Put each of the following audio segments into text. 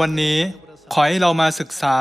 วันนี้ขอให้เรามาศึกษา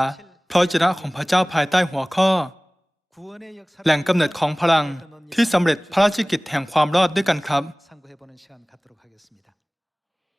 พระจระของพระเจ้าภายใต้หัวข้อ แหล่งกำเนิดของพลังที่สำเร็จพระราชกิจแห่งความรอดด้วยกันครับ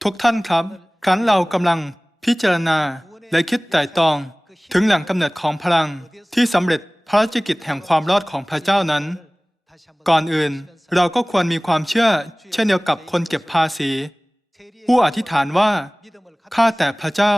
ทุกท่านครับ ครั้นเรากำลังพิจารณาและคิดไต่ตอง ถึงแหล่งกำเนิดของพลังที่สำเร็จพระราชกิจแห่งความรอดของพระเจ้านั้น ก่อนอื่นเราก็ควรมีความเชื่อ เช่นเดียวกับคนเก็บภาษี ผู้อธิษฐานว่า ข้าแต่พระเจ้า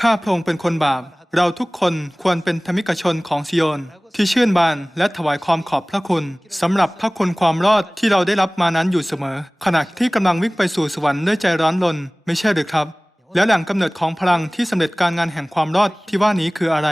ข้าพระองค์เป็นคนบาป เราทุกคนควรเป็นธรรมิกชนของซิโอนที่ชื่นบานและถวายความขอบพระคุณสำหรับพระคุณความรอดที่เราได้รับมานั้นอยู่เสมอ ขณะที่กำลังวิ่งไปสู่สวรรค์ด้วยใจร้อนรนไม่ใช่หรือครับ แล้วแหล่งกำเนิดของพลังที่สำเร็จการงานแห่งความรอดที่ว่านี้คืออะไร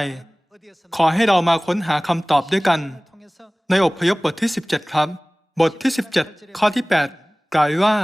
ขอให้เรามาค้นหาคำตอบด้วยกัน ในอบพยพบทที่ 17 ครับ บทที่ 17 ข้อที่ 8 กล่าวว่า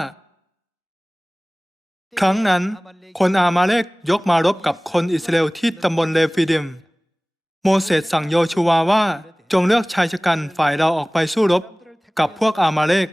ครั้งนั้น คนอามาเลกยกมารบกับคนอิสราเอลที่ตำบลเลฟิดิม โมเสสสั่งโยชูวาว่าจงเลือกชายชะกันฝ่ายเราออกไปสู้รบกับพวกอามาเลก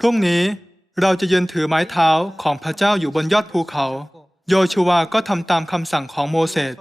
พรุ่งนี้เราจะยืนถือไม้เท้าของพระเจ้าอยู่บนยอดภูเขา โยชูวาก็ทำตามคำสั่งของโมเสส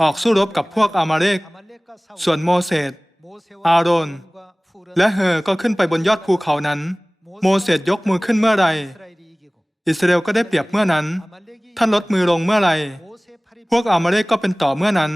ออกสู้รบกับพวกอามาเลก ส่วนโมเสสอาโรน และเฮอก็ขึ้นไปบนยอดภูเขานั้น โมเสสยกมือขึ้นเมื่อไร อิสราเอลก็ได้เปรียบเมื่อนั้น ท่านลดมือลงเมื่อไร พวกอามาเลกก็เป็นต่อเมื่อนั้น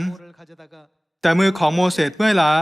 แต่มือของโมเสสเมื่อยล้า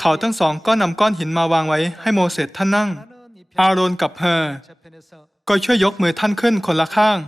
เขาทั้งสองก็นำก้อนหินมาวางไว้ให้โมเสสท่านนั่ง อาโรนกับเฮอก็ช่วยยกมือท่านขึ้นคนละข้าง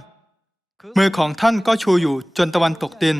มือของท่านก็ชูอยู่จนตะวันตกดิน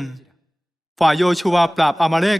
ฝ่ายโยชูวาปราบอามาเลก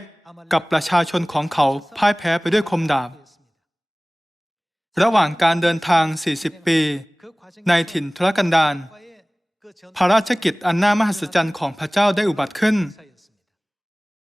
กับประชาชนของเขาพ่ายแพ้ไปด้วยคมดาบ ระหว่างการเดินทาง 40 ปี ในถิ่นทุรกันดารพระราชกิจอันน่ามหัศจรรย์ของพระเจ้าได้อุบัติขึ้น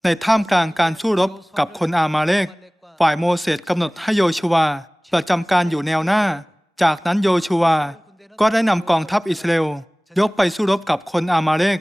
ในท่ามกลางการสู้รบกับคนอามาเลก ฝ่ายโมเสสกำหนดให้โยชัวประจำการอยู่แนวหน้า จากนั้นโยชัวก็ได้นำกองทัพอิสราเอลยกไปสู้รบกับคนอามาเลก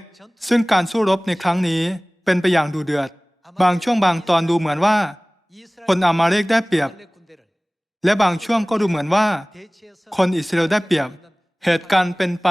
ซึ่งการสู้รบในครั้งนี้เป็นไปอย่างดูเดือด บางช่วงบางตอนดูเหมือนว่า คนอามาเลกได้เปรียบ และบางช่วงก็ดูเหมือนว่า คนอิสราเอลได้เปรียบ เหตุการณ์เป็นไป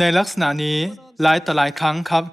ในลักษณะนี้หลายต่อหลายครั้งครับ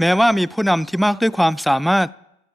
แม้ว่ามีผู้นำที่มากด้วยความสามารถ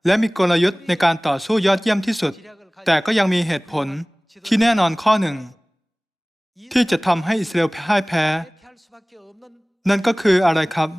และมีกลยุทธ์ในการต่อสู้ยอดเยี่ยมที่สุด แต่ก็ยังมีเหตุผลที่แน่นอนข้อหนึ่ง ที่จะทำให้อิสราเอลพ่ายแพ้ นั่นก็คืออะไรครับ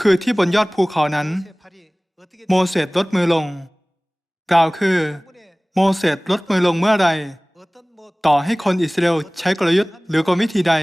คือที่บนยอดภูเขานั้น โมเสสลดมือลง กล่าวคือ โมเสสลดมือลงเมื่อไร ต่อให้คนอิสราเอลใช้กลยุทธ์หรือกลวิธีใด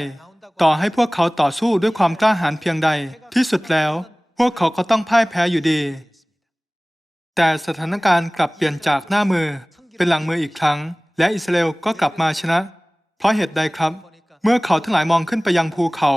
ต่อให้พวกเขาต่อสู้ด้วยความกล้าหาญเพียงใด ที่สุดแล้ว พวกเขาก็ต้องพ่ายแพ้อยู่ดี แต่สถานการณ์กลับเปลี่ยนจากหน้ามือเป็นหลังมืออีกครั้ง และอิสราเอลก็กลับมาชนะ เพราะเหตุใดครับ เมื่อเขาทั้งหลายมองขึ้นไปยังภูเขา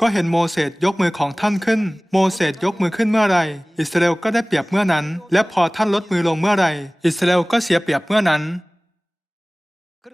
ก็เห็นโมเสสยกมือของท่านขึ้น โมเสสยกมือขึ้นเมื่อไร อิสราเอลก็ได้เปรียบเมื่อนั้น และพอท่านลดมือลงเมื่อไร อิสราเอลก็เสียเปรียบเมื่อนั้น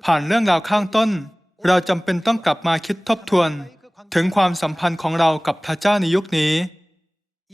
ผ่านเรื่องราวข้างต้น เราจำเป็นต้องกลับมาคิดทบทวน ถึงความสัมพันธ์ของเรากับพระเจ้าในยุคนี้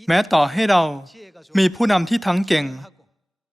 แม้ต่อให้เรามีผู้นำที่ทั้งเก่ง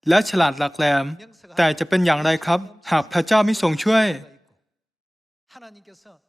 และฉลาดหลักแหลม แต่จะเป็นอย่างไรครับ หากพระเจ้าไม่ทรงช่วย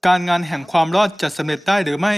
การงานแห่งความรอดจะสำเร็จได้หรือไม่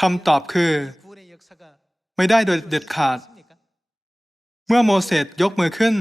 คำตอบคือ ไม่ได้โดยเด็ดขาด เมื่อโมเสสยกมือขึ้น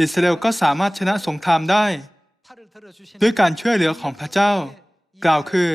อิสราเอลก็สามารถชนะสงครามได้ ด้วยการช่วยเหลือของพระเจ้า กล่าวคือ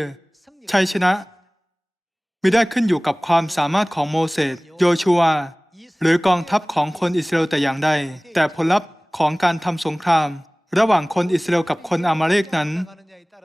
ชัยชนะ ไม่ได้ขึ้นอยู่กับความสามารถของโมเสสโยชัว หรือกองทัพของคนอิสราเอลแต่อย่างใด แต่ผลลัพธ์ของการทำสงคราม ระหว่างคนอิสราเอลกับคนอามาเลกนั้น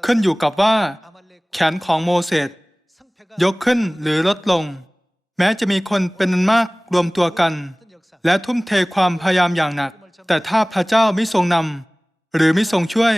ขึ้นอยู่กับว่า แขนของโมเสสยกขึ้นหรือลดลง แม้จะมีคนเป็นนันมากรวมตัวกัน และทุ่มเทความพยายามอย่างหนัก แต่ถ้าพระเจ้าไม่ทรงนำหรือไม่ทรงช่วย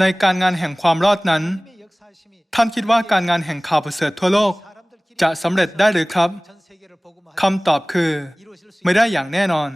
ในการงานแห่งความรอดนั้น ท่านคิดว่าการงานแห่งข่าวประเสริฐทั่วโลก จะสำเร็จได้หรือครับคำตอบคือ ไม่ได้อย่างแน่นอน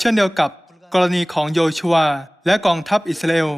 เช่นเดียวกับ กรณีของโยชัวและกองทัพอิสราเอล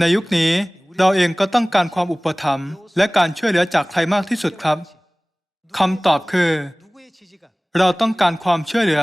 ในยุคนี้เราเองก็ต้องการความอุปถัมภ์และการช่วยเหลือจากใครมากที่สุดครับคำตอบคือ เราต้องการความช่วยเหลือ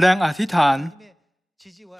แรงอธิษฐาน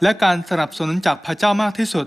และการสนับสนุนจากพระเจ้ามากที่สุด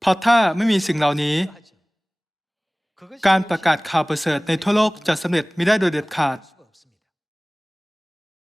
เพราะถ้าไม่มีสิ่งเหล่านี้ การประกาศข่าวประเสริฐในทั่วโลกจะสำเร็จไม่ได้โดยเด็ดขาด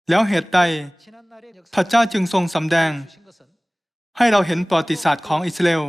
แล้วเหตุใดพระเจ้าจึงทรงสำแดง ให้เราเห็นประวัติศาสตร์ของอิสราเอล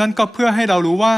นั่นก็เพื่อให้เรารู้ว่า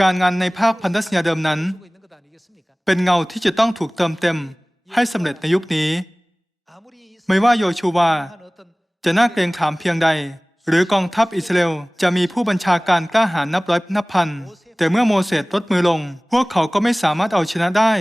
การงานในภาคพันธสัญญาเดิมนั้น เป็นเงาที่จะต้องถูกเติมเต็มให้สำเร็จในยุคนี้ ไม่ว่าโยชูวาจะน่าเกรงขามเพียงใด หรือกองทัพอิสราเอลจะมีผู้บัญชาการกล้าหาญนับร้อยนับพัน แต่เมื่อโมเสสลดมือลง พวกเขาก็ไม่สามารถเอาชนะได้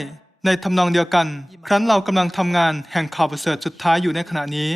ในทำนองเดียวกัน ครั้นเรากำลังทำงานแห่งข่าวประเสริฐสุดท้ายอยู่ในขณะนี้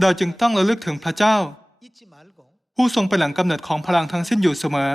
เราจึงต้องระลึกถึงพระเจ้า ผู้ทรงเป็นหลังกำเนิดของพลังทั้งสิ้นอยู่เสมอ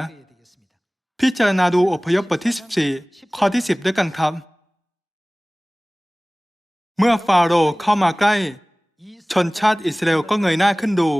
พิจารณาดูอพยพบทที่ 14 ข้อที่ 10 ด้วยกันครับ เมื่อฟาโรห์เข้ามาใกล้ ชนชาติอิสราเอลก็เงยหน้าขึ้นดู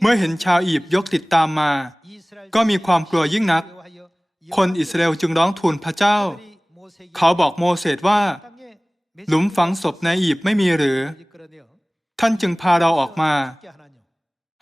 เมื่อเห็นชาวอียิปต์ยกติดตามมา ก็มีความกลัวยิ่งนัก คนอิสราเอลจึงร้องทูลพระเจ้า เขาบอกโมเสสว่า หลุมฝังศพในอียิปต์ไม่มีหรือ ท่านจึงพาเราออกมา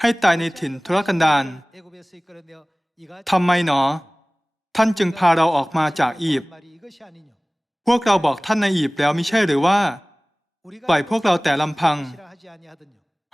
ให้ตายในถิ่นทุรกันดารทำไมหนอ ท่านจึงพาเราออกมาจากอียิปต์พวกเราบอกท่านในอียิปต์แล้วมิใช่หรือว่า ปล่อยพวกเราแต่ลำพัง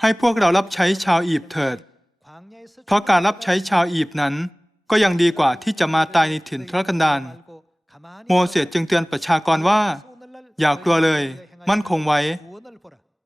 ให้พวกเรารับใช้ชาวอียิปต์เถิด เพราะการรับใช้ชาวอียิปต์นั้น ก็ยังดีกว่าที่จะมาตายในถิ่นทุรกันดาร โมเสสจึงเตือนประชากรว่า อย่ากลัวเลย มั่นคงไว้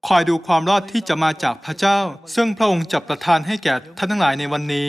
คอยดูความรอดที่จะมาจากพระเจ้า ซึ่งพระองค์จะประทานให้แก่ท่านทั้งหลายในวันนี้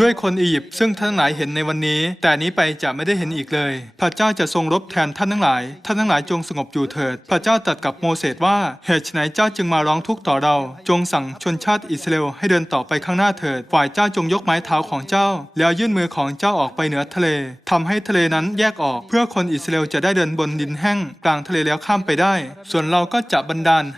ด้วยคนอียิปต์ซึ่งท่านทั้งหลายเห็นในวันนี้ แต่นี้ไปจะไม่ได้เห็นอีกเลย พระเจ้าจะทรงรบแทนท่านทั้งหลาย ท่านทั้งหลายจงสงบอยู่เถิด พระเจ้าตรัสกับโมเสสว่าเหตุไฉนเจ้าจึงมาร้องทุกข์ต่อเรา จงสั่งชนชาติอิสราเอลให้เดินต่อไปข้างหน้าเถิด ฝ่ายเจ้าจงยกไม้เท้าของเจ้า แล้วยื่นมือของเจ้าออกไปเหนือทะเลทำให้ทะเลนั้นแยกออก เพื่อคนอิสราเอลจะได้เดินบนดินแห้งกลางทะเลแล้วข้ามไปได้ ส่วนเราก็จะบันดาล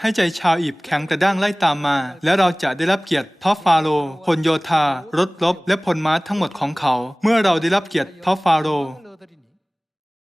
ให้ใจชาวอียิปแข็งกระด้างไล่ตามมา และเราจะได้รับเกียรติเพราะฟาโรห์พลโยธารถรบและผลม้าทั้งหมดของเขา เมื่อเราได้รับเกียรติพระฟาโร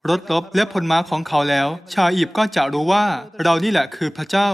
รถลบและผลม้าของเขาแล้ว ชาอิบก็จะรู้ว่าเรานี่แหละคือพระเจ้า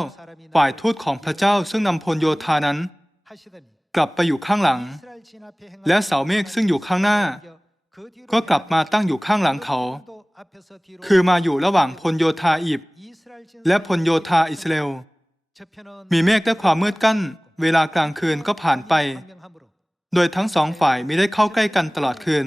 ฝ่ายทูตของพระเจ้าซึ่งนำพลโยธานั้น กลับไปอยู่ข้างหลัง และเสาเมฆซึ่งอยู่ข้างหน้า ก็กลับมาตั้งอยู่ข้างหลังเขา คือมาอยู่ระหว่างพลโยธาอิบและพลโยธาอิสราเอลมีเมฆและความมืดกั้น เวลากลางคืนก็ผ่านไป โดยทั้งสองฝ่ายไม่ได้เข้าใกล้กันตลอดคืน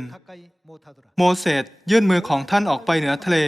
โมเสสยื่นมือของท่านออกไปเหนือทะเล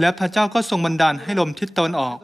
และพระเจ้าก็ทรงบันดาลให้ลมทิศตะวันออก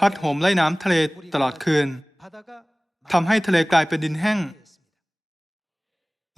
พัดโหมไล่น้ำทะเลตลอดคืนทำให้ทะเลกลายเป็นดินแห้ง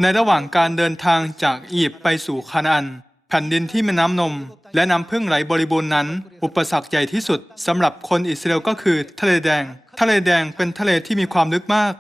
ในระหว่างการเดินทางจากอียิปต์ไปสู่คานาอัน แผ่นดินที่มีน้ำนม และน้ำพึ่งไหลบริบูรณ์นั้น อุปสรรคใหญ่ที่สุดสำหรับคนอิสราเอลก็คือทะเลแดง ทะเลแดงเป็นทะเลที่มีความลึกมาก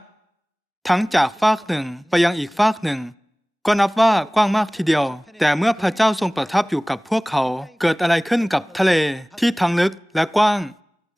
ทั้งจากฟากหนึ่งไปยังอีกฟากหนึ่ง ก็นับว่ากว้างมากทีเดียว แต่เมื่อพระเจ้าทรงประทับอยู่กับพวกเขา เกิดอะไรขึ้นกับทะเลที่ทั้งลึกและกว้าง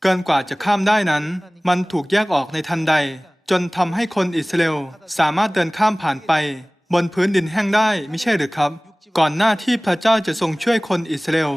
เกินกว่าจะข้ามได้นั้น มันถูกแยกออกในทันใด จนทำให้คนอิสราเอลสามารถเดินข้ามผ่านไป บนพื้นดินแห้งได้ไม่ใช่หรือครับ ก่อนหน้าที่พระเจ้าจะทรงช่วยคนอิสราเอล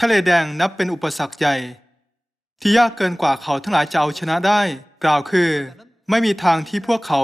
ทะเลแดงนับเป็นอุปสรรคใหญ่ ที่ยากเกินกว่าเขาทั้งหลายจะเอาชนะได้ กล่าวคือ ไม่มีทางที่พวกเขา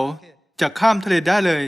จะข้ามทะเลได้เลย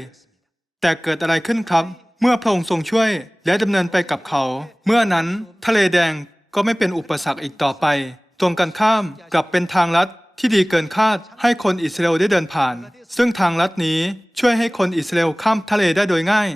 แต่เกิดอะไรขึ้นครับ เมื่อพระองค์ทรงช่วยและดำเนินไปกับเขา เมื่อนั้นทะเลแดงก็ไม่เป็นอุปสรรคอีกต่อไป ตรงกันข้ามกลับเป็นทางลัดที่ดีเกินคาดให้คนอิสราเอลได้เดินผ่าน ซึ่งทางลัดนี้ช่วยให้คนอิสราเอลข้ามทะเลได้โดยง่าย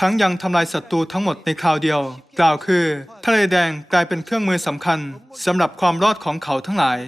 ทั้งยังทำลายศัตรูทั้งหมดในคราวเดียว กล่าวคือ ทะเลแดงกลายเป็นเครื่องมือสำคัญสำหรับความรอดของเขาทั้งหลาย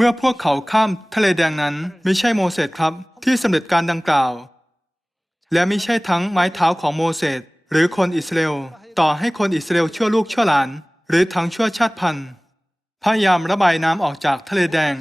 เมื่อพวกเขาข้ามทะเลแดงนั้นไม่ใช่โมเสสครับ ที่สำเร็จการดังกล่าว และไม่ใช่ทั้งไม้เท้าของโมเสสหรือคนอิสราเอลต่อให้คนอิสราเอลชั่วลูกชั่วหลาน หรือทั้งชั่วชาติพันธุ์พยายามระบายน้ำออกจากทะเลแดง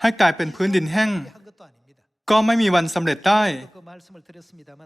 ให้กลายเป็นพื้นดินแห้ง ก็ไม่มีวันสำเร็จได้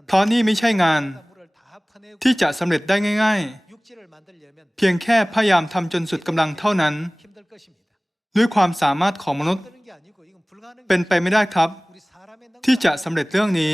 เพราะนี่ไม่ใช่งาน ที่จะสำเร็จได้ง่าย ๆ เพียงแค่พยายามทำจนสุดกำลังเท่านั้น ด้วยความสามารถของมนุษย์ เป็นไปไม่ได้ครับ ที่จะสำเร็จเรื่องนี้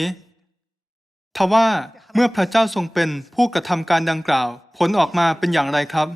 ทว่าเมื่อพระเจ้าทรงเป็นผู้กระทำการดังกล่าว ผลออกมาเป็นอย่างไรครับ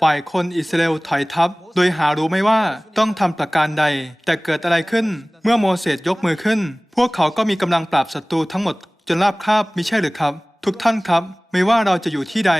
ฝ่ายคนอิสราเอลถอยทัพ โดยหารู้ไม่ว่าต้องทำประการใด แต่เกิดอะไรขึ้น เมื่อโมเสสยกมือขึ้น พวกเขาก็มีกำลังปราบศัตรูทั้งหมด จนราบคาบมิใช่หรือครับ ทุกท่านครับ ไม่ว่าเราจะอยู่ที่ใด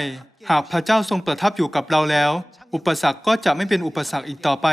หากพระเจ้าทรงประทับอยู่กับเราแล้ว อุปสรรคก็จะไม่เป็นอุปสรรคอีกต่อไป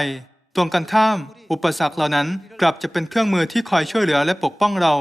ตรงกันข้าม อุปสรรคเหล่านั้นกลับจะเป็นเครื่องมือที่คอยช่วยเหลือและปกป้องเรา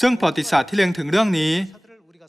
ซึ่งประวัติศาสตร์ที่เล็งถึงเรื่องนี้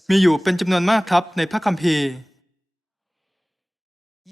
มีอยู่เป็นจำนวนมากครับในพระคัมภีร์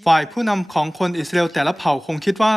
ฝ่ายผู้นำของคนอิสราเอลแต่ละเผ่าคงคิดว่า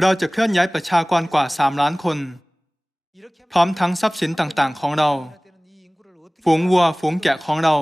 เราจะเคลื่อนย้ายประชากรกว่า 3 ล้านคน พร้อมทั้งทรัพย์สินต่างๆ ของเรา ฝูงวัวฝูงแกะของเรา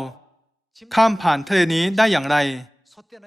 ข้ามผ่านทะเลนี้ได้อย่างไร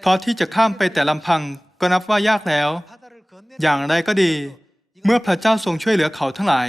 เพราะที่จะข้ามไปแต่ลำพัง ก็นับว่ายากแล้ว อย่างไรก็ดี เมื่อพระเจ้าทรงช่วยเหลือเขาทั้งหลาย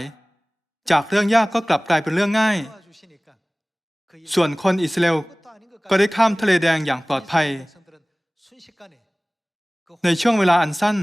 จากเรื่องยากก็กลับกลายเป็นเรื่องง่าย ส่วนคนอิสราเอลก็ได้ข้ามทะเลแดงอย่างปลอดภัย ในช่วงเวลาอันสั้น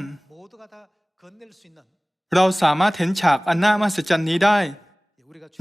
เราสามารถเห็นฉากอันน่ามหัศจรรย์นี้ได้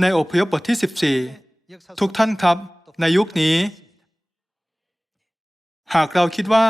ในอพยพบทที่ 14 ทุกท่านครับ ในยุคนี้ หากเราคิดว่า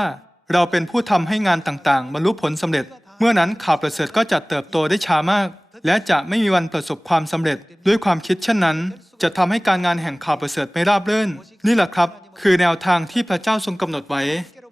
เราเป็นผู้ทำให้งานต่างๆ บรรลุผลสำเร็จ เมื่อนั้นข่าวประเสริฐก็จะเติบโตได้ช้ามาก และจะไม่มีวันประสบความสำเร็จ ด้วยความคิดเช่นนั้น จะทำให้การงานแห่งข่าวประเสริฐไม่ราบรื่น นี่แหละครับ คือแนวทางที่พระเจ้าทรงกำหนดไว้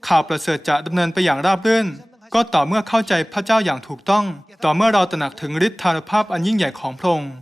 ข่าวประเสริฐจะดำเนินไปอย่างราบรื่น ก็ต่อเมื่อเข้าใจพระเจ้าอย่างถูกต้อง ต่อเมื่อเราตระหนักถึงฤทธานุภาพอันยิ่งใหญ่ของพระองค์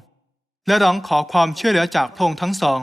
และร้องขอความช่วยเหลือจากพระองค์ทั้งสอง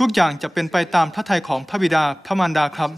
ทุกอย่างจะเป็นไปตามพระทัยของพระบิดาพระมารดาครับ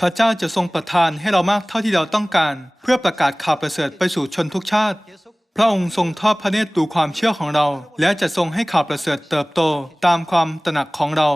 พระเจ้าจะทรงประทานให้เรามากเท่าที่เราต้องการ เพื่อประกาศข่าวประเสริฐไปสู่ชนทุกชาติ พระองค์ทรงทอดพระเนตรดูความเชื่อของเรา และจะทรงให้ข่าวประเสริฐเติบโตตามความตระหนักของเรา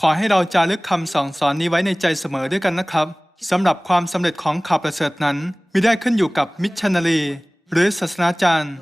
ขอให้เราจารึกคำสั่งสอนนี้ไว้ในใจเสมอด้วยกันนะครับสำหรับความสำเร็จของข่าวประเสริฐนั้นไม่ได้ขึ้นอยู่กับมิชชันนารี หรือศาสนาจารย์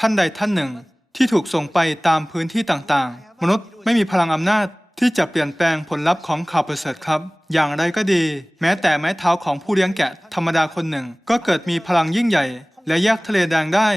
ท่านใดท่านหนึ่ง ที่ถูกส่งไปตามพื้นที่ต่างๆ มนุษย์ไม่มีพลังอำนาจที่จะเปลี่ยนแปลงผลลัพธ์ของข่าวประเสริฐครับ อย่างไรก็ดี แม้แต่แม้เท้าของผู้เลี้ยงแกะธรรมดาคนหนึ่ง ก็เกิดมีพลังยิ่งใหญ่ และแยกทะเลแดงได้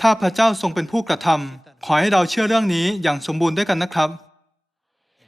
ถ้าพระเจ้าทรงเป็นผู้กระทำ ขอให้เราเชื่อเรื่องนี้อย่างสมบูรณ์ด้วยกันนะครับ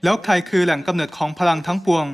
แล้วใครคือแหล่งกำเนิดของพลังทั้งปวง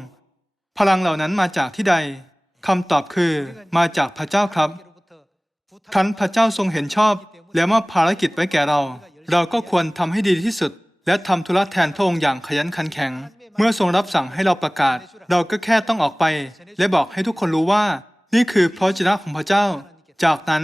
พลังเหล่านั้นมาจากที่ใด คำตอบคือมาจากพระเจ้าครับครั้นพระเจ้าทรงเห็นชอบ แล้วมอบภารกิจไว้แก่เรา เราก็ควรทำให้ดีที่สุด และทำธุระแทนพระองค์อย่างขยันขันแข็ง เมื่อทรงรับสั่งให้เราประกาศ เราก็แค่ต้องออกไป และบอกให้ทุกคนรู้ว่า นี่คือพระเจ้าของพระเจ้า จากนั้น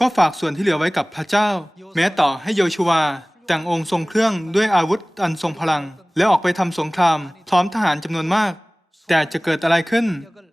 ก็ฝากส่วนที่เหลือไว้กับพระเจ้า แม้ต่อให้โยชูวา แต่งองค์ทรงเครื่องด้วยอาวุธอันทรงพลัง แล้วออกไปทำสงคราม พร้อมทหารจำนวนมาก แต่จะเกิดอะไรขึ้น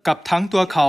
กับทั้งตัวเขา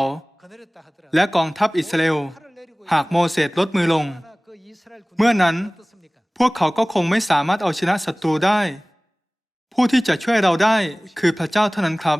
และกองทัพอิสราเอลหากโมเสสลดมือลง เมื่อนั้นพวกเขาก็คงไม่สามารถเอาชนะศัตรูได้ ผู้ที่จะช่วยเราได้คือพระเจ้าเท่านั้นครับ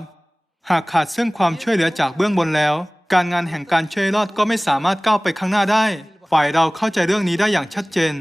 หากขาดซึ่งความช่วยเหลือจากเบื้องบนแล้ว การงานแห่งการช่วยรอดก็ไม่สามารถก้าวไปข้างหน้าได้ ฝ่ายเราเข้าใจเรื่องนี้ได้อย่างชัดเจน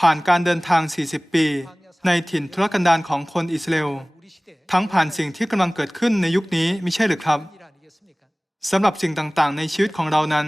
ผ่านการเดินทาง 40 ปี ในถิ่นทุรกันดารของคนอิสราเอลทั้งผ่านสิ่งที่กำลังเกิดขึ้นในยุคนี้ไม่ใช่หรือครับสำหรับสิ่งต่างๆ ในชีวิตของเรานั้น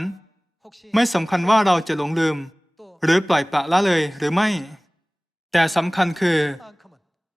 ไม่สำคัญว่าเราจะหลงลืม หรือปล่อยปละละเลยหรือไม่ แต่สำคัญคือ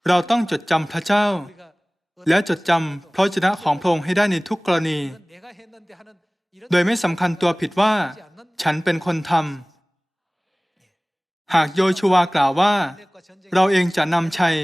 เราต้องจดจำพระเจ้า และจดจำพระชนะของพระองค์ให้ได้ในทุกกรณี โดยไม่สำคัญตัวผิดว่า ฉันเป็นคนทำหากโยชูวากล่าวว่า เราเองจะนำชัย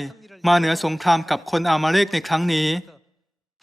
มาเหนือสงครามกับคนอามาเลกในครั้งนี้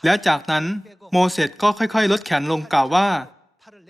และจากนั้นโมเสสก็ค่อยๆ ลดแขนลงกล่าวว่า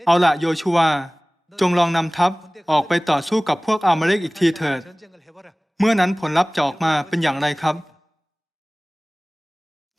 เอาละโยชูวา จงลองนำทัพออกไปต่อสู้กับพวกอามาเลกอีกทีเถิด เมื่อนั้นผลลัพธ์จะออกมาเป็นอย่างไรครับ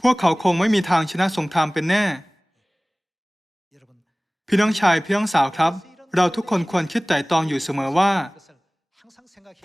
พวกเขาคงไม่มีทางชนะสงครามเป็นแน่ พี่น้องชายพี่น้องสาวครับ เราทุกคนควรคิดไต่ตองอยู่เสมอว่า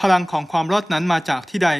พลังของความรอดนั้นมาจากที่ใด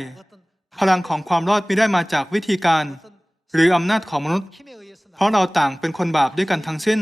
พลังของความรอดไม่ได้มาจากวิธีการ หรืออำนาจของมนุษย์ เพราะเราต่างเป็นคนบาปด้วยกันทั้งสิ้น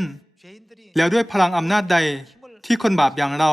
แล้วด้วยพลังอำนาจใดที่คนบาปอย่างเรา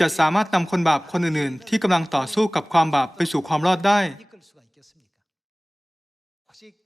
จะสามารถนำคนบาปคนอื่นๆ ที่กำลังต่อสู้กับความบาปไปสู่ความรอดได้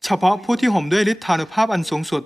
เฉพาะผู้ที่ห่มด้วยฤทธานุภาพอันสูงสุด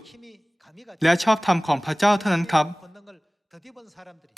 และชอบธรรมของพระเจ้าเท่านั้นครับ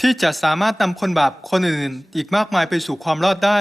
ที่จะสามารถนำคนบาปคนอื่นๆ อีกมากมายไปสู่ความรอดได้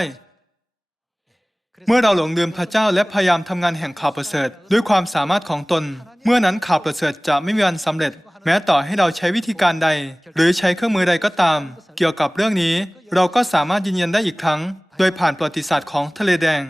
เมื่อเราหลงลืมพระเจ้าและพยายามทำงานแห่งข่าวประเสริฐ ด้วยความสามารถของตน เมื่อนั้นข่าวประเสริฐจะไม่มีวันสำเร็จ แม้ต่อให้เราใช้วิธีการใด หรือใช้เครื่องมือใดก็ตาม เกี่ยวกับเรื่องนี้ เราก็สามารถยืนยันได้อีกครั้ง โดยผ่านประวัติศาสตร์ของทะเลแดง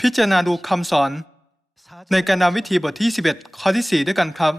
พิจารณาดูคำสอน ในการนำวิธีบทที่ 11 ข้อที่ 4 ด้วยกันครับ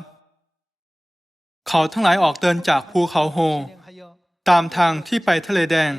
เขาทั้งหลายออกเดินจากภูเขาโฮ ตามทางที่ไปทะเลแดง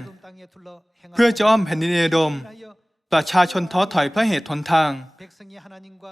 เพื่อจะอ้อมแผ่นดินเอโดมประชาชนท้อถอยเพราะเหตุทนทาง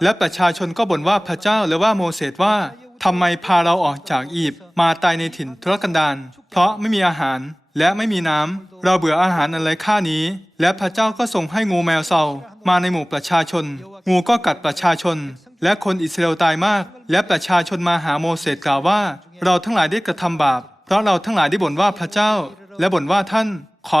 และประชาชนก็บ่นว่าพระเจ้าและว่าโมเสสว่า ทำไมพาเราออกจากอียิปต์มาตายในถิ่นทุรกันดารเพราะไม่มีอาหารและไม่มีน้ำ เราเบื่ออาหารอะไรค่านี้ และพระเจ้าก็ส่งให้งูแมวเซามาในหมู่ประชาชน งูก็กัดประชาชน และคนอิสราเอลตายมาก และประชาชนมาหาโมเสสกล่าวว่า เราทั้งหลายได้กระทำบาป เพราะเราทั้งหลายได้บ่นว่าพระเจ้า และบ่นว่าท่าน ขอ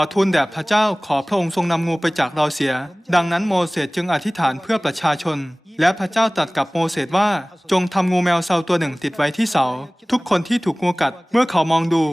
ทูลแด่พระเจ้าขอพระองค์ทรงนำงูไปจากเราเสีย ดังนั้นโมเสสจึงอธิษฐานเพื่อประชาชน และพระเจ้าตรัสกับโมเสสว่า จงทำงูแมวเซาตัวหนึ่งติดไว้ที่เสา ทุกคนที่ถูกงูกัดเมื่อเขามองดู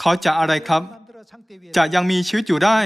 เขาจะอะไรครับ จะยังมีชีวิตอยู่ได้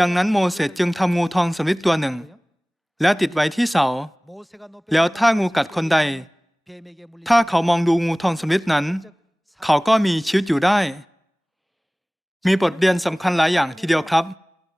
ดังนั้นโมเสสจึงทำงูทองสำริดตัวหนึ่ง และติดไว้ที่เสา แล้วถ้างูกัดคนใด ถ้าเขามองดูงูทองสำริดนั้น เขาก็มีชีวิตอยู่ได้ มีบทเรียนสำคัญหลายอย่างทีเดียวครับ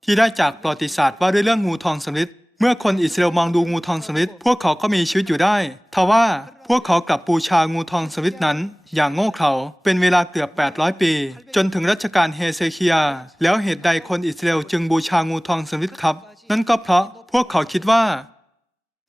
ที่ได้จากประวัติศาสตร์ว่าด้วยเรื่องงูทองสำริดเมื่อคนอิสราเอลมองดูงูทองสำริดพวกเขาก็มีชีวิตอยู่ได้ทว่าพวกเขากลับบูชางูทองสำริดนั้น อย่างโง่เขลาเป็นเวลาเกือบ 800 ปี จนถึงรัชกาลเฮเซคียาแล้วเหตุใดคนอิสราเอลจึงบูชางูทองสำริดครับ นั่นก็เพราะพวกเขาคิดว่า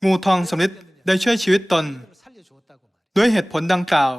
งูทองสำริดได้ช่วยชีวิตตน ด้วยเหตุผลดังกล่าว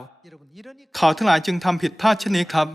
เขาทั้งหลายจึงทำผิดพลาดเช่นนี้ครับ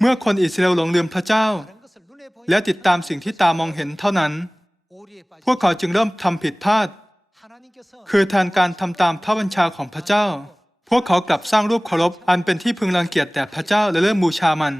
เมื่อคนอิสราเอลหลงลืมพระเจ้า และติดตามสิ่งที่ตามองเห็นเท่านั้น พวกเขาจึงเริ่มทำผิดพลาด คือแทนการทำตามพระบัญชาของพระเจ้า พวกเขากลับสร้างรูปเคารพอันเป็นที่พึงรังเกียจแด่พระเจ้าและเริ่มบูชามัน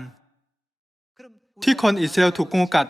ที่คนอิสราเอลถูกงูกัด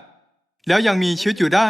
แล้วยังมีชีวิตอยู่ได้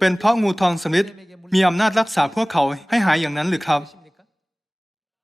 เป็นเพราะงูทองสำริดมีอำนาจรักษาพวกเขาให้หายอย่างนั้นหรือครับ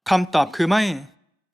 คำตอบคือไม่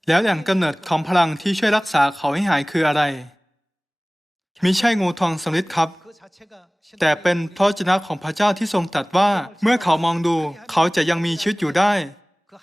แล้วแหล่งกำเนิดของพลังที่ช่วยรักษาเขาให้หายคืออะไร มิใช่งูทองสำริดครับ แต่เป็นพระวจนะของพระเจ้าที่ทรงตรัสว่า เมื่อเขามองดูเขาจะยังมีชีวิตอยู่ได้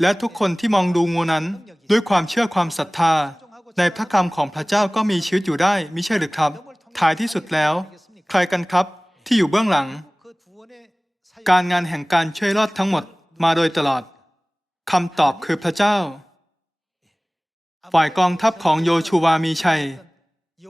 และทุกคนที่มองดูงูนั้น ด้วยความเชื่อความศรัทธา ในพระคำของพระเจ้าก็มีชีวิตอยู่ได้มิใช่หรือครับ ท้ายที่สุดแล้ว ใครกันครับที่อยู่เบื้องหลัง การงานแห่งการช่วยรอดทั้งหมดมาโดยตลอดคำตอบคือพระเจ้า ฝ่ายกองทัพของโยชูวามีชัย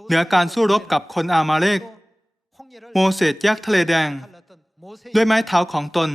เหนือการสู้รบกับคนอามาเลก โมเสสแยกทะเลแดง ด้วยไม้เท้าของตน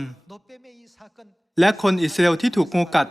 และคนอิสราเอลที่ถูกงูกัด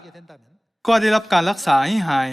ก็ได้รับการรักษาให้หาย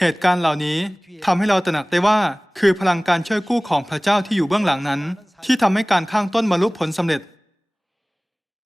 เหตุการณ์เหล่านี้ทำให้เราตระหนักได้ว่าคือพลังการช่วยกู้ของพระเจ้าที่อยู่เบื้องหลังนั้น ที่ทำให้การข้างต้นบรรลุผลสำเร็จ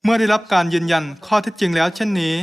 เมื่อได้รับการยืนยันข้อเท็จจริงแล้วเช่นนี้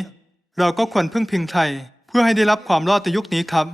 เราก็ควรพึ่งพิงใคร เพื่อให้ได้รับความรอดในยุคนี้ครับ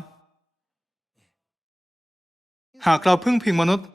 หากเราพึ่งพิงมนุษย์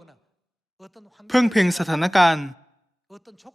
พึ่งพิงสถานการณ์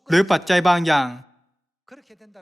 หรือปัจจัยบางอย่าง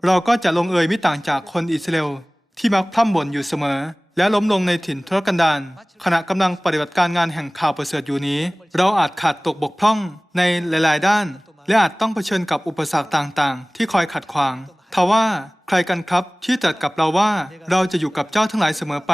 เราก็จะลงเอยไม่ต่างจากคนอิสราเอลที่มักพร่ำบ่นอยู่เสมอ และล้มลงในถิ่นทุรกันดารขณะกำลังปฏิบัติการงานแห่งข่าวประเสริฐอยู่นี้ เราอาจขาดตกบกพร่องในหลาย ๆ ด้าน และอาจต้องเผชิญกับอุปสรรคต่าง ๆ ที่คอยขัดขวาง ทว่าใครกันครับที่ตรัสกับเราว่าเราจะอยู่กับเจ้าทั้งหลายเสมอไป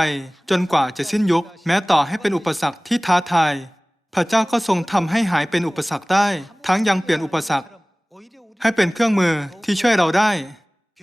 จนกว่าจะสิ้นยุค แม้ต่อให้เป็นอุปสรรคที่ท้าทาย พระเจ้าก็ทรงทำให้หายเป็นอุปสรรคได้ ทั้งยังเปลี่ยนอุปสรรค ให้เป็นเครื่องมือที่ช่วยเราได้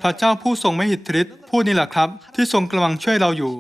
พระเจ้าผู้ทรงไม่หิทธิฤทธิ์ผู้นี้แหละครับ ที่ทรงกำลังช่วยเราอยู่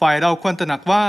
ฝ่ายเราควรตระหนักว่า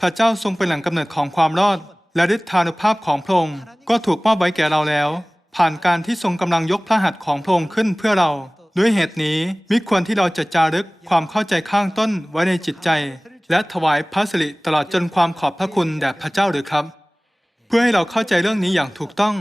พระเจ้าทรงเป็นแหล่งกำเนิดของความรอด และฤทธานุภาพของพระองค์ก็ถูกมอบไว้แก่เราแล้ว ผ่านการที่ทรงกำลังยกพระหัตถ์ของพระองค์ขึ้นเพื่อเรา ด้วยเหตุนี้มิควรที่เราจะจารึกความเข้าใจข้างต้นไว้ในจิตใจ และถวายพระสิริตลอดจนความขอบพระคุณแด่พระเจ้าหรือครับ เพื่อให้เราเข้าใจเรื่องนี้อย่างถูกต้อง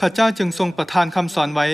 พระเจ้าจึงทรงประทานคำสอนไว้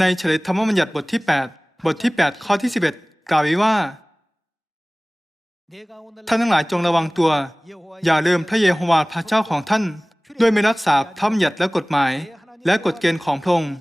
ในเฉลยธรรมบัญญัติบทที่ 8 บทที่ 8 ข้อที่ 11 กล่าวไว้ว่าท่านทั้งหลายจงระวังตัว อย่าลืมพระเยโฮวาห์พระเจ้าของท่าน ด้วยไม่รักษาธรรมบัญญัติและกฎหมาย และกฎเกณฑ์ของพระองค์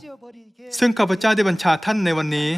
ซึ่งข้าพเจ้าได้บัญชาท่านในวันนี้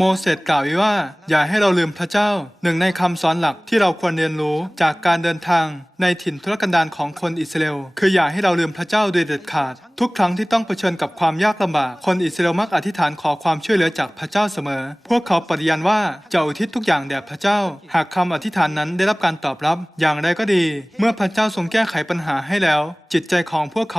โมเสสกล่าวไว้ว่า อย่าให้เราลืมพระเจ้า หนึ่งในคำสอนหลักที่เราควรเรียนรู้จากการเดินทางในถิ่นทุรกันดารของคนอิสราเอลคืออย่าให้เราลืมพระเจ้าโดยเด็ดขาด ทุกครั้งที่ต้องเผชิญกับความยากลำบาก คนอิสราเอลมักอธิษฐานขอความช่วยเหลือจากพระเจ้าเสมอ พวกเขาปฏิญาณว่าจะอุทิศทุกอย่างแด่พระเจ้า หากคำอธิษฐานนั้นได้รับการตอบรับ อย่างไรก็ดี เมื่อพระเจ้าทรงแก้ไขปัญหาให้แล้ว จิตใจของพวกเข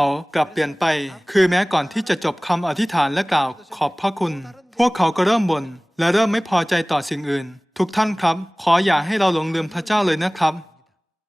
ากลับเปลี่ยนไป คือแม้ก่อนที่จะจบคำอธิษฐานและกล่าวขอบพระคุณ พวกเขาก็เริ่มบ่น และเริ่มไม่พอใจต่อสิ่งอื่น ทุกท่านครับ ขออย่าให้เราหลงลืมพระเจ้าเลยนะครับ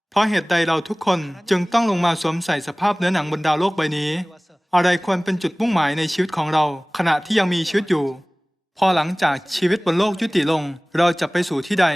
เพราะเหตุใดเราทุกคนจึงต้องลงมาสวมใส่สภาพเนื้อหนังบนดาวโลกใบนี้ อะไรควรเป็นจุดมุ่งหมายในชีวิตของเรา ขณะที่ยังมีชีวิตอยู่ พอหลังจากชีวิตบนโลกยุติลง เราจะไปสู่ที่ใด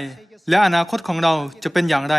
และอนาคตของเราจะเป็นอย่างไร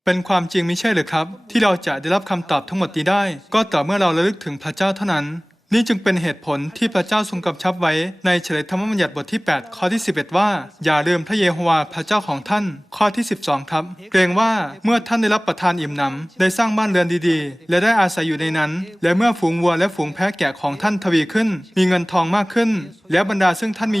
เป็นความจริงไม่ใช่หรือครับ ที่เราจะได้รับคำตอบทั้งหมดนี้ได้ ก็ต่อเมื่อเราระลึกถึงพระเจ้าเท่านั้น นี่จึงเป็นเหตุผลที่พระเจ้าทรงกำชับไว้ในเฉลยธรรมบัญญัติบทที่ 8 ข้อที่ 11 ว่า อย่าลืมพระเยโฮวาห์พระเจ้าของท่าน ข้อที่ 12 ครับ เกรงว่าเมื่อท่านได้รับประทานอิ่มหนำได้สร้างบ้านเรือนดีๆ และได้อาศัยอยู่ในนั้น และเมื่อฝูงวัวและฝูงแพะแกะของท่านทวีขึ้น มีเงินทองมากขึ้น และบรรดาซึ่งท่านมี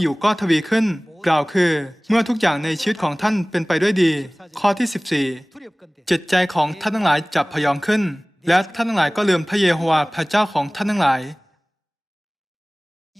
อยู่ก็ทวีขึ้น กล่าวคือ เมื่อทุกอย่างในชีวิตของท่านเป็นไปด้วยดี ข้อที่ 14 จิตใจของท่านทั้งหลายจับพยองขึ้น และท่านทั้งหลายก็ลืมพระเยโฮวาห์พระเจ้าของท่านทั้งหลาย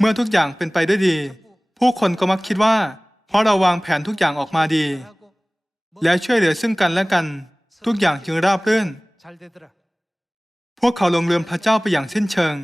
เมื่อทุกอย่างเป็นไปด้วยดี ผู้คนก็มักคิดว่า เพราะเราวางแผนทุกอย่างออกมาดี และช่วยเหลือซึ่งกันและกัน ทุกอย่างจึงราบรื่น พวกเขาลงเรือมพระเจ้าไปอย่างสิ้นเชิง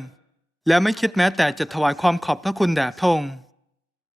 และไม่คิดแม้แต่จะถวายความขอบพระคุณแด่พระองค์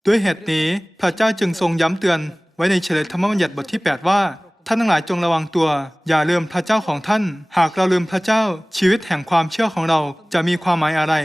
ด้วยเหตุนี้พระเจ้าจึงทรงย้ำเตือนไว้ในเฉลยธรรมบัญญัติบทที่ 8 ว่าท่านทั้งหลายจงระวังตัว อย่าลืมพระเจ้าของท่าน หากเราลืมพระเจ้าชีวิตแห่งความเชื่อของเราจะมีความหมายอะไร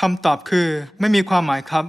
คำตอบคือไม่มีความหมายครับ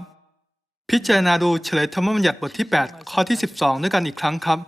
พิจารณาดูเฉลยธรรมบัญญัติบทที่ 8 ข้อที่ 12 ด้วยกันอีกครั้งครับ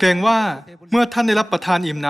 เกรงว่าเมื่อท่านได้รับประทานอิ่มหน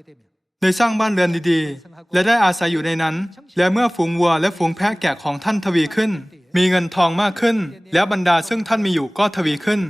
ำในสร้างบ้านเรือนดีๆ และได้อาศัยอยู่ในนั้น และเมื่อฝูงวัวและฝูงแพะแกะของท่านทวีขึ้น มีเงินทองมากขึ้น แล้วบรรดาซึ่งท่านมีอยู่ก็ทวีขึ้น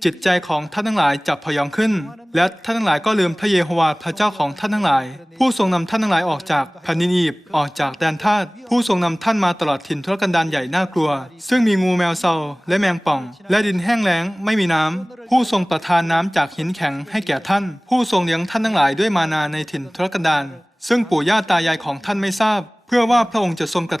จิตใจของท่านทั้งหลายจับพยองขึ้น และท่านทั้งหลายก็ลืมพระเยโฮวาห์พระเจ้าของท่านทั้งหลาย ผู้ทรงนำท่านทั้งหลายออกจากแผ่นดินอียิปต์ออกจากแดนทาสผู้ทรงนำท่านมาตลอดถิ่นทุรกันดารใหญ่น่ากลัว ซึ่งมีงูแมวเซาและแมงป่อง และดินแห้งแล้งไม่มีน้ำผู้ทรงประทานน้ำจากหินแข็งให้แก่ท่าน ผู้ทรงเลี้ยงท่านทั้งหลายด้วยมานาในถิ่นทุรกันดารซึ่งปู่ย่าตายายของท่านไม่ทราบ เพื่อว่าพระองค์จะทรงกระ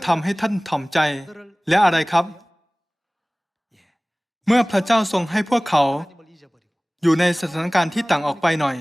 ทำให้ท่านถ่อมใจ และอะไรครับ เมื่อพระเจ้าทรงให้พวกเขา อยู่ในสถานการณ์ที่ต่างออกไปหน่อย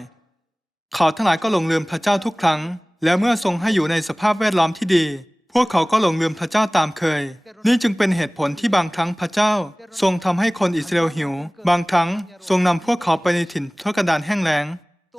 เขาทั้งหลายก็หลงลืมพระเจ้าทุกครั้ง และเมื่อทรงให้อยู่ในสภาพแวดล้อมที่ดี พวกเขาก็หลงลืมพระเจ้าตามเคย นี่จึงเป็นเหตุผลที่บางครั้งพระเจ้า ทรงทำให้คนอิสราเอลหิว บางครั้งทรงนำพวกเขาไปในถิ่นทุกันดานแห้งแล้ง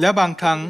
และบางครั้ง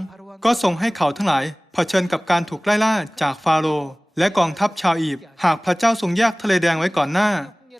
ก็ทรงให้เขาทั้งหลายเผชิญกับการถูกไล่ล่าจากฟาโรห์และกองทัพชาวอียิปต์หากพระเจ้าทรงแยกทะเลแดงไว้ก่อนหน้า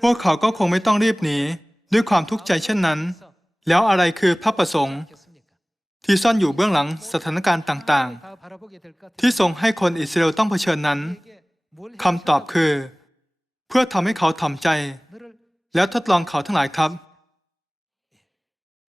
พวกเขาก็คงไม่ต้องรีบหนี ด้วยความทุกข์ใจเช่นนั้น แล้วอะไรคือพระประสงค์ที่ซ่อนอยู่เบื้องหลังสถานการณ์ต่างๆ ที่ทรงให้คนอิสราเอลต้องเผชิญนั้นคำตอบคือ เพื่อทำให้เขาถ่อมใจ แล้วทดลองเขาทั้งหลายครับ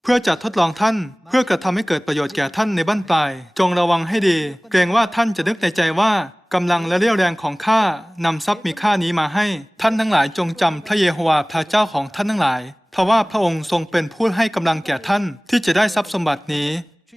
เพื่อจะทดลองท่านเพื่อกระทำให้เกิดประโยชน์แก่ท่านในบ้านปลาย จงระวังให้ดี เกรงว่าท่านจะนึกในใจว่ากำลังและเรี่ยวแรงของข้านำทรัพย์มีค่านี้มาให้ ท่านทั้งหลายจงจำพระเยโฮวาห์พระเจ้าของท่านทั้งหลาย เพราะว่าพระองค์ทรงเป็นผู้ให้กำลังแก่ท่านที่จะได้ทรัพย์สมบัตินี้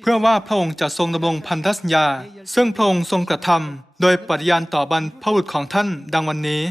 เพื่อว่าพระองค์จะทรงดำรงพันธสัญญา ซึ่งพระองค์ทรงกระทำโดยปฏิญาณต่อบรรพบุรุษของท่านดังวันนี้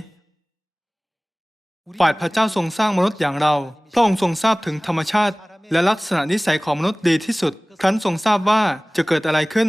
ฝ่ายพระเจ้าทรงสร้างมนุษย์อย่างเรา พระองค์ทรงทราบถึงธรรมชาติ และลักษณะนิสัยของมนุษย์ดีที่สุด ครั้นทรงทราบว่าจะเกิดอะไรขึ้น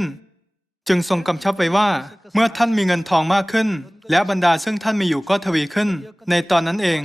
จึงทรงกำชับไว้ว่า เมื่อท่านมีเงินทองมากขึ้น และบรรดาซึ่งท่านมีอยู่ก็ทวีขึ้น ในตอนนั้นเอง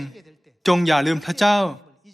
จงอย่าลืมพระเจ้า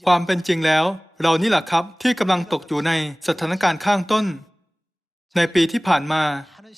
ความเป็นจริงแล้ว เรานี่แหละครับที่กำลังตกอยู่ในสถานการณ์ข้างต้น ในปีที่ผ่านมา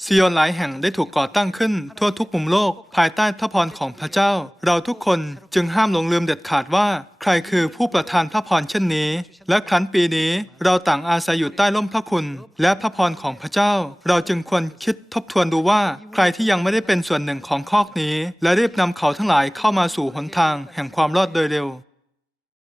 ซิยอนหลายแห่งได้ถูกก่อตั้งขึ้นทั่วทุกมุมโลกภายใต้พระพรของพระเจ้า เราทุกคนจึงห้ามหลงลืมเด็ดขาดว่า ใครคือผู้ประทานพระพรเช่นนี้ และครั้นปีนี้เราต่างอาศัยอยู่ใต้ร่มพระคุณ และพระพรของพระเจ้า เราจึงควรคิดทบทวนดูว่า ใครที่ยังไม่ได้เป็นส่วนหนึ่งของคอกนี้ และรีบนำเขาทั้งหลายเข้ามาสู่หนทางแห่งความรอดโดยเร็ว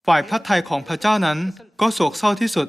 ฝ่ายพระทัยของพระเจ้านั้นก็โศกเศร้าที่สุด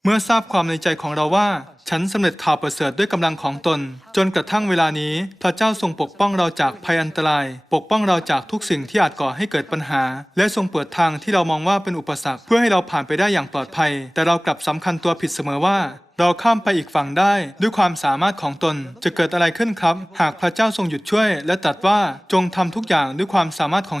เมื่อทราบความในใจของเราว่า ฉันสำเร็จข่าวประเสริฐด้วยกำลังของตน จนกระทั่งเวลานี้ พระเจ้าทรงปกป้องเราจากภัยอันตราย ปกป้องเราจากทุกสิ่งที่อาจก่อให้เกิดปัญหา และทรงเปิดทางที่เรามองว่าเป็นอุปสรรค เพื่อให้เราผ่านไปได้อย่างปลอดภัย แต่เรากลับสำคัญตัวผิดเสมอว่าเราข้ามไปอีกฝั่งได้ด้วยความสามารถของตนจะเกิดอะไรขึ้นครับ หากพระเจ้าทรงหยุดช่วย และตรัสว่าจงทำทุกอย่างด้วยความสามารถของ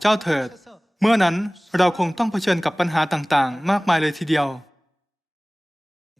เจ้าเถิด เมื่อนั้นเราคงต้องเผชิญกับปัญหาต่างๆ มากมายเลยทีเดียว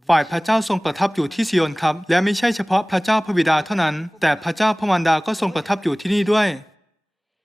ฝ่ายพระเจ้าทรงประทับอยู่ที่ซิโยนครับ และไม่ใช่เฉพาะพระเจ้าพระบิดาเท่านั้น แต่พระเจ้าพระมารดาก็ทรงประทับอยู่ที่นี่ด้วย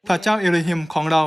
พระเจ้าเอโลฮิมของเรา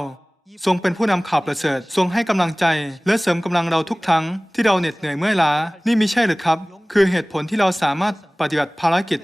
ทรงเป็นผู้นำข่าวประเสริฐ ทรงให้กำลังใจ และเสริมกำลังเราทุกครั้งที่เราเหน็ดเหนื่อยเมื่อยล้า นี่ไม่ใช่หรือครับ คือเหตุผลที่เราสามารถปฏิบัติภารกิจ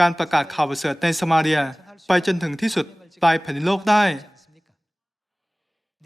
การประกาศข่าวประเสริฐในสมาเรีย ไปจนถึงที่สุดปลายแผ่นดินโลกได้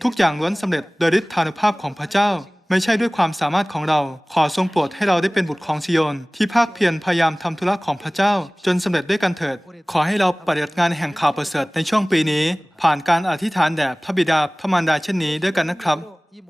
ทุกอย่างล้วนสำเร็จโดยฤทธานุภาพของพระเจ้า ไม่ใช่ด้วยความสามารถของเรา ขอทรงโปรดให้เราได้เป็นบุตรของซิโยนที่ภาคเพียรพยายามทำธุระของพระเจ้า จนสำเร็จด้วยกันเถิด ขอให้เราปฏิบัติงานแห่งข่าวประเสริฐในช่วงปีนี้ ผ่านการอธิษฐานแด่พระบิดาพระมารดาเช่นนี้ด้วยกันนะครับ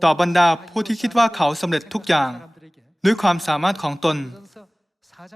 ต่อบรรดาผู้ที่คิดว่าเขาสำเร็จทุกอย่าง ด้วยความสามารถของตน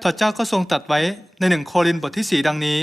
พระเจ้าก็ทรงตัดไว้ในหนึ่งโครินบทที่สี่ดังนี้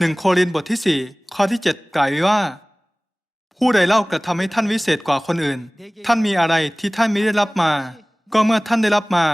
หนึ่งโครินบทที่สี่ข้อที่เจ็ดกล่าวไว้ว่า ผู้ใดเล่ากระทำให้ท่านวิเศษกว่าคนอื่น ท่านมีอะไรที่ท่านไม่ได้รับมา ก็เมื่อท่านได้รับมา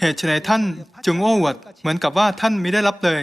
เหตุไฉนท่านจึงโอ้อวดเหมือนกับว่าท่านไม่ได้รับเลย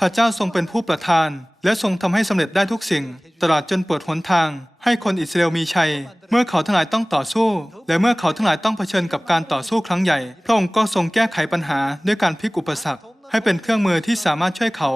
พระเจ้าทรงเป็นผู้ประทาน และทรงทำให้สำเร็จได้ทุกสิ่ง ตลอดจนเปิดหนทาง ให้คนอิสราเอลมีชัย เมื่อเขาทั้งหลายต้องต่อสู้ และเมื่อเขาทั้งหลายต้องเผชิญกับการต่อสู้ครั้งใหญ่ พระองค์ก็ทรงแก้ไขปัญหาด้วยการพลิกอุปสรรค ให้เป็นเครื่องมือที่สามารถช่วยเขา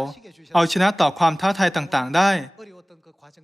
เอาชนะต่อความท้าทายต่างๆ ได้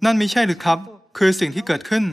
นั่นไม่ใช่หรือครับ คือสิ่งที่เกิดขึ้น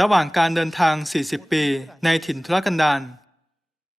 ระหว่างการเดินทาง 40 ปีในถิ่นทุรกันดาร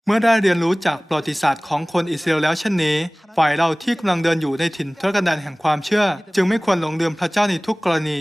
เมื่อได้เรียนรู้จากประวัติศาสตร์ของคนอิสราเอลแล้วเช่นนี้ ฝ่ายเราที่กำลังเดินอยู่ในถิ่นทุรกันดารแห่งความเชื่อ จึงไม่ควรหลงลืมพระเจ้าในทุกกรณี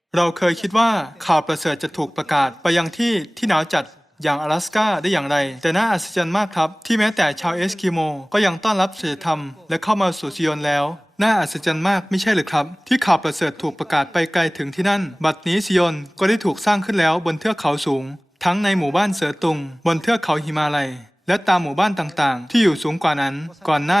เราเคยคิดว่าข่าวประเสริฐจะถูกประกาศไปยังที่ที่หนาวจัดอย่าง阿拉สกาได้อย่างไร แต่น่าอัศจรรย์มากครับ ที่แม้แต่ชาวเอสกิโม ก็ยังต้อนรับเสด็จธรรม และเข้ามาสู่ซิโยนแล้ว น่าอัศจรรย์มากไม่ใช่หรือครับ ที่ข่าวประเสริฐถูกประกาศไปไกลถึงที่นั่น บัดนี้ซิโยนก็ได้ถูกสร้างขึ้นแล้วบนเทือกเขาสูง ทั้งในหมู่บ้านเสือตุง บนเทือกเขาหิมาลัย และตามหมู่บ้านต่างๆ ที่อยู่สูงกว่านั้น ก่อนหน้า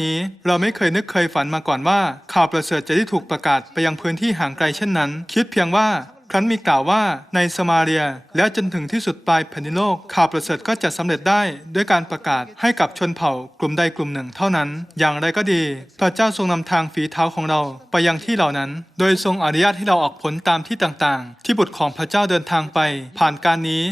นี้เราไม่เคยนึกเคยฝันมาก่อนว่า ข่าวประเสริฐจะได้ถูกประกาศไปยังพื้นที่ห่างไกลเช่นนั้น คิดเพียงว่า ครั้นมีกล่าวว่าในสมาเรีย และจนถึงที่สุดปลายแผ่นดินโลก ข่าวประเสริฐก็จะสำเร็จได้ด้วยการประกาศให้กับชนเผ่ากลุ่มใดกลุ่มหนึ่งเท่านั้น อย่างไรก็ดี พระเจ้าทรงนำทางฝีเท้าของเราไปยังที่เหล่านั้น โดยทรงอนุญาตให้เราออกผลตามที่ต่างๆ ที่บุตรของพระเจ้าเดินทางไปผ่านการนี้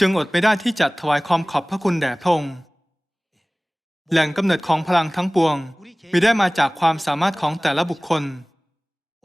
จึงอดไม่ได้ที่จะถวายความขอบพระคุณแด่พระองค์แหล่งกำเนิดของพลังทั้งปวงมิได้มาจากความสามารถของแต่ละบุคคล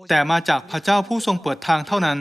แต่มาจากพระเจ้าผู้ทรงเปิดทางเท่านั้น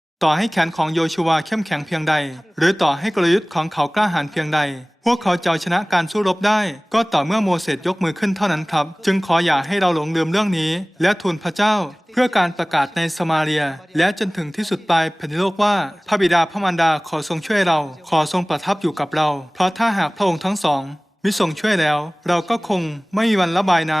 ต่อให้แขนของโยชูวาเข้มแข็งเพียงใด หรือต่อให้กลยุทธ์ของเขากล้าหาญเพียงใด พวกเขาจะชนะการสู้รบได้ ก็ต่อเมื่อโมเสสยกมือขึ้นเท่านั้นครับ จึงขออย่าให้เราหลงลืมเรื่องนี้ และทูลพระเจ้า เพื่อการประกาศในสมาเรีย และจนถึงที่สุดปลายแผ่นดินโลกว่าพระบิดาพระมารดาขอทรงช่วยเรา ขอทรงประทับอยู่กับเรา เพราะถ้าหากพระองค์ทั้งสอง มิทรงช่วยแล้ว เราก็คงไม่มีวันระบายน้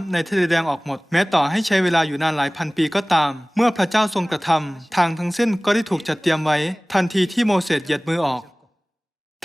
ำในทะเลแดงออกหมด แม้ต่อให้ใช้เวลาอยู่นานหลายพันปีก็ตาม เมื่อพระเจ้าทรงกระทำทางทั้งสิ้นก็ได้ถูกจัดเตรียมไว้ ทันทีที่โมเสสเหยียดมือออก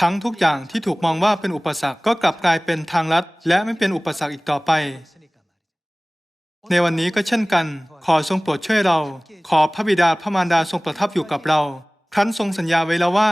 ทั้งทุกอย่างที่ถูกมองว่าเป็นอุปสรรคก็กลับกลายเป็นทางลัด และไม่เป็นอุปสรรคอีกต่อไป ในวันนี้ก็เช่นกัน ขอทรงโปรดช่วยเรา ขอพระบิดาพระมารดาทรงประทับอยู่กับเราครั้นทรงสัญญาไว้แล้วว่า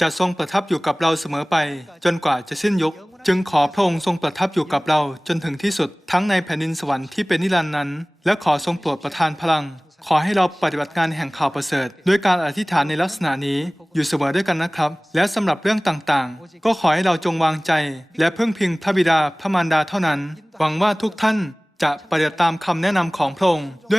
จะทรงประทับอยู่กับเราเสมอไป จนกว่าจะสิ้นยุค จึงขอพระองค์ทรงประทับอยู่กับเราจนถึงที่สุดทั้งในแผ่นดินสวรรค์ที่เป็นนิรันดร์นั้น และขอทรงโปรดประทานพลัง ขอให้เราปฏิบัติงานแห่งข่าวประเสริฐด้วยการอธิษฐานในลักษณะนี้อยู่เสมอด้วยกันนะครับ และสำหรับเรื่องต่างๆ ก็ขอให้เราจงวางใจ และเพึ่งพิงพระบิดาพระมารดาเท่านั้น หวังว่าทุกท่านจะปฏิบัติตามคำแนะนำของพระองค์ด้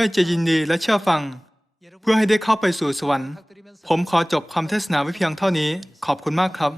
วยใจยินดีและเชื่อฟัง เพื่อให้ได้เข้าไปสู่สวรรค์ ผมขอจบคำเทศนาไว้เพียงเท่านี้ ขอบคุณมากครับ